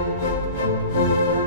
Música